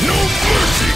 No mercy!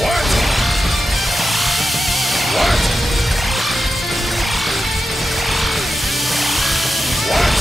What? What? What?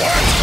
What?